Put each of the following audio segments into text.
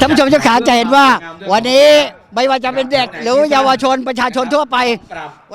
ท่านผู้ชมเจ้าขาจะเห็นว่า วันนี้ไม่ว่าจะเป็นเด็กหรือเยาวชนประชาชนทั่วไป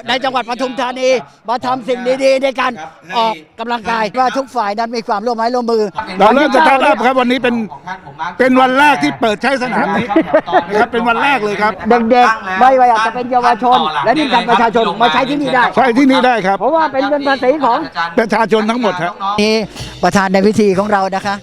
ในจังหวัดปทุมธานีมาทำสิ่งดีๆในการออกกำลังกายว่าทุกฝ่ายนั้นมีความร่วมไม้ร่วมมือ เราเริ่มสตาร์ทอัพครับวันนี้เป็นเป็นวันแรกที่เปิดใช้สนามนี้นะครับเป็นวันแรกเลยครับเด็กๆไม่ว่าจะเป็นเยาวชน และนี่การประชาชนมาใช้ที่นี่ได้ ใช่ที่นี่ได้ครับเพราะว่าเป็นเงินภาษีของ ประชาชนทั้งหมดครับ นี่ประธานในพิธีของเรานะคะ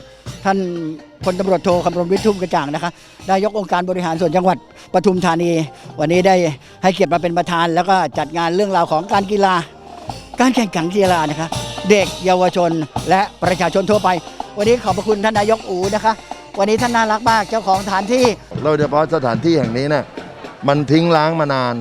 ท่าน พลตำรวจโทคำรณวิทย์ทุ่มกระจ่างนะคะนายกองค์การบริหารส่วนจังหวัดปทุมธานี วันนี้ได้ให้เกียรติมาเป็นประธาน แล้วก็จัดงานเรื่องราวของการกีฬา การแข่งขันกีฬานะคะ เด็กเยาวชนและประชาชนทั่วไป วันนี้ขอบพระคุณท่านนายกอูนะคะ วันนี้ท่านน่ารักมากเจ้าของสถานที่โดยเฉพาะสถานที่แห่งนี้เนี่ยมันทิ้งล้างมานาน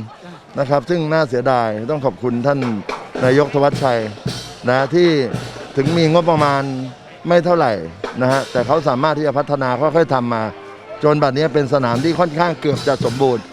นะครับ ซึ่งน่าเสียดายต้องขอบคุณท่านนายกธวัชชัยนะที่ถึงมีงบประมาณ ไม่เท่าไหร่นะฮะแต่เขาสามารถที่จะพัฒนาค่อยๆทำมา จนบัดนี้เป็นสนามที่ค่อนข้างเกือบจะสมบูรณ์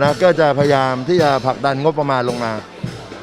นะก็จะพยายามที่จะผลักดันงบประมาณลงมา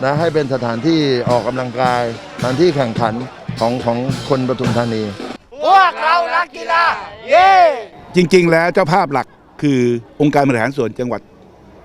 นะให้เป็นสถานที่ออกกำลังกายสถานที่แข่งขันของของคนปทุมธานี พวกเรานักกีฬา เย้ จริง ๆ แล้วเจ้าภาพหลักคือองค์การบริหารส่วนจังหวัด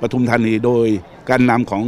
ปทุมธานีโดยการนำของ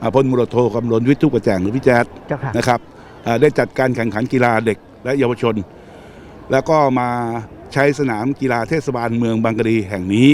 อ่าพลตำรวจโทกำลนวิทย์ทุกประแจงหรือพี่แจ๊ดเจ้าค่ะ นะครับอ่า ได้จัดการแข่งขันกีฬาเด็กและเยาวชน แล้วก็มาใช้สนามกีฬาเทศบาลเมืองบางกะดีแห่งนี้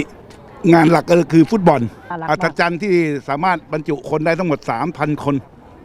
งานหลักก็คือฟุตบอลน่ารักอัมากศจรรย์ที่สามารถบรรจุคนได้ทั้งหมด 3,000 คน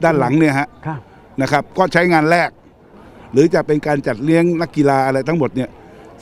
ด้านหลังเนี่ยฮะครับนะครับก็ใช้งานแรก หรือจะเป็นการจัดเลี้ยงนักกีฬาอะไรทั้งหมดเนี่ย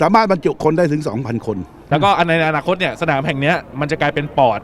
สามารถบรรจุคนได้ถึง 2,000 คน แล้วก็ในอนาคตเนี่ยสนามแห่งเนี้ยมันจะกลายเป็นปอด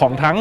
ของทั้ง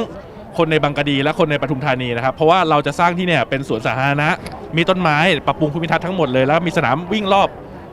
คนในบางกะดีและคนในปทุมธานีนะครับ เพราะว่าเราจะสร้างที่เนี่ยเป็นสวนสาธารณะ มีต้นไม้ปรับปรุงภูมิทัศน์ทั้งหมดเลยแล้วมีสนามวิ่งรอบ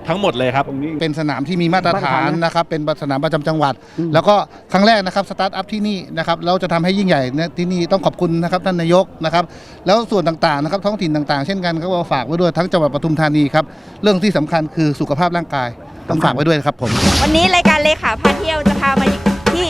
ทั้งหมดเลยครับ เป็นสนามที่มีมาตรฐานมาตรฐานนะนะครับเป็นสนามประจำจังหวัดอืมแล้วก็ครั้งแรกนะครับสตาร์ทอัพที่นี่นะครับเราจะทำให้ยิ่งใหญ่นะที่นี่ต้องขอบคุณนะครับท่านนายกนะครับแล้วส่วนต่างๆนะครับท้องถิ่นต่างๆ เช่นกันก็ฝากไว้ด้วยทั้งจังหวัดปทุมธานีครับเรื่องที่สำคัญคือสุขภาพร่างกาย ต้องฝากไว้ด้วยนะครับผม วันนี้รายการเลขาพาเที่ยวจะพามาที่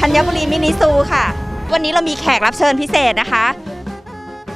ธัญบุรีมินิซูค่ะ วันนี้เรามีแขกรับเชิญพิเศษนะคะ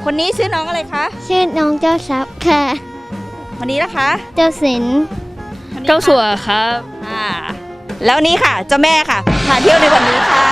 คนนี้ชื่อน้องอะไรคะชื่อน้องเจ้าทรัพย์ค่ะวันนี้นะคะ เจ้าสินคนนี้เจ้าสัวค่ะครับ อ่า แล้วนี้ค่ะ เจ้าแม่ค่ะพาเที่ยวในวันนี้ค่ะ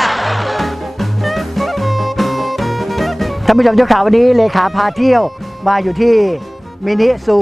ท่านผู้ชมเจ้าข่าววันนี้เลขาพาเที่ยวมาอยู่ที่มินิซู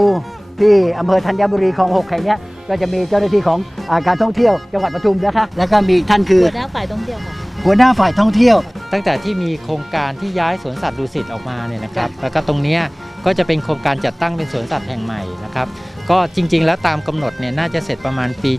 ที่อำเภอธัญบุรีของหกแห่งเนี้ยก็จะมีเจ้าหน้าที่ของอาการท่องเที่ยวจังหวัดปทุมนะคะแล้วก็มีท่านคือ หัวหน้าฝ่ายท่องเที่ยวค่ะ หัวหน้าฝ่ายท่องเที่ยว ตั้งแต่ที่มีโครงการที่ย้ายสวนสัตว์ดุสิตออกมาเนี่ยนะครับ แล้วก็ตรงเนี้ยก็จะเป็นโครงการจัดตั้งเป็นสวนสัตว์แห่งใหม่นะครับ ก็จริง ๆ แล้วตามกำหนดเนี่ยน่าจะเสร็จประมาณปี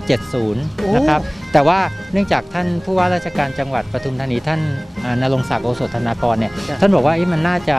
70 นะครับ แต่ว่าเนื่องจากท่านผู้ว่าราชการจังหวัดปทุมธานีท่านอ่านรงค์ศักดิ์โอสถธนากรเนี่ยจ้ะท่านบอกว่าเอ๊ะมันน่าจะ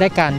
ได้การ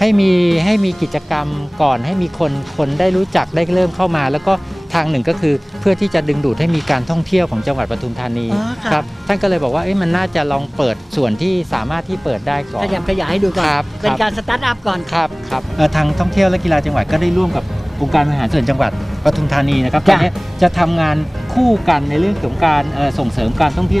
ให้มีให้มีกิจกรรมก่อนให้มีคนคนได้รู้จักได้เริ่มเข้ามา แล้วก็ ทางหนึ่งก็คือเพื่อที่จะดึงดูดให้มีการท่องเที่ยวของจังหวัดปทุมธานีอ๋อค่ะ ครับท่านก็เลยบอกว่าเอ๊ะมันน่าจะลองเปิดส่วนที่สามารถที่เปิดได้ก่อน ขยับขยายให้ดูก่อน ครับเป็นครับการสตาร์ทอัพก่อน ครับครับเอ่อทางท่องเที่ยวและกีฬาจังหวัดก็ได้ร่วมกับองค์การบริหารส่วนจังหวัดปทุมธานีนะครับตจ้ะอนนี้จะทำงานคู่กันในเรื่องของการเอ่อส่งเสริมการท่องเที่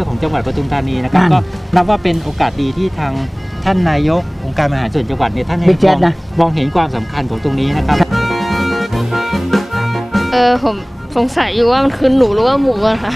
ยวของจังหวัดปทุมธานีนะครับนั่นก็นับว่าเป็นโอกาสดีที่ทางท่านนายกองค์การบริหารส่วนจังหวัดเนี่ยท่านให้บิ๊กแจ๊ดมองนะ มองเห็นความสำคัญของตรงนี้นะครับ เออผมสงสัยอยู่ว่ามันคือหนูหรือว่าหมูอะค่ะ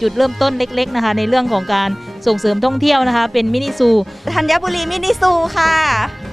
จุดเริ่มต้นเล็กๆนะคะ ในเรื่องของการส่งเสริมท่องเที่ยวนะคะ เป็นมินิซูธัญบุรีมินิซูค่ะ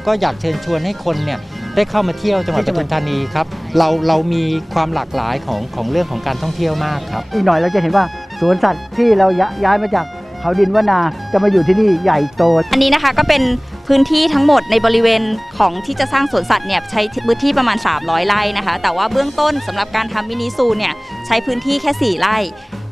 ก็อยากเชิญชวนให้คนเนี่ยได้เข้ามาเที่ยวจังหวัดปทุมธานีครับ เราเรามีความหลากหลายของของเรื่องของการท่องเที่ยวมากครับ อีกหน่อยเราจะเห็นว่าสวนสัตว์ที่เรายย้ายมาจาก เขาดินวนาจะมาอยู่ที่นี่ใหญ่โต อันนี้นะคะก็เป็นพื้นที่ทั้งหมดในบริเวณของที่จะสร้างสวนสัตว์เนี่ยใช้พื้นที่ประมาณ 300 ไร่นะคะ แต่ว่าเบื้องต้นสำหรับการทำมินิซูเนี่ยใช้พื้นที่แค่ 4 ไร่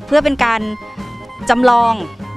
เพื่อเป็นการจำลอง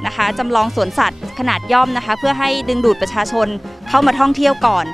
นะคะจำลองสวนสัตว์ขนาดย่อมนะคะ เพื่อให้ดึงดูดประชาชนเข้ามาท่องเที่ยวก่อน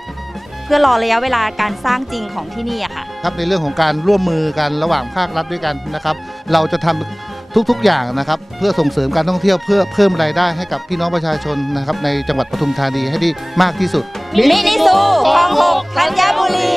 เพื่อรอระยะเวลาการสร้างจริงของที่นี่อะค่ะครับในเรื่องของการร่วมมือกันระหว่างภาครัฐด้วยกันนะครับ เราจะทำ ทุกๆอย่างนะครับ เพื่อส่งเสริมการท่องเที่ยวเพื่อเพิ่มรายได้ให้กับพี่น้องประชาชนนะครับในจังหวัดปทุมธานีให้ได้มากที่สุด มินิซูคลองหกธัญบุรี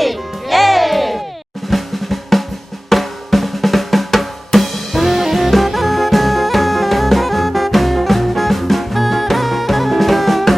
เย้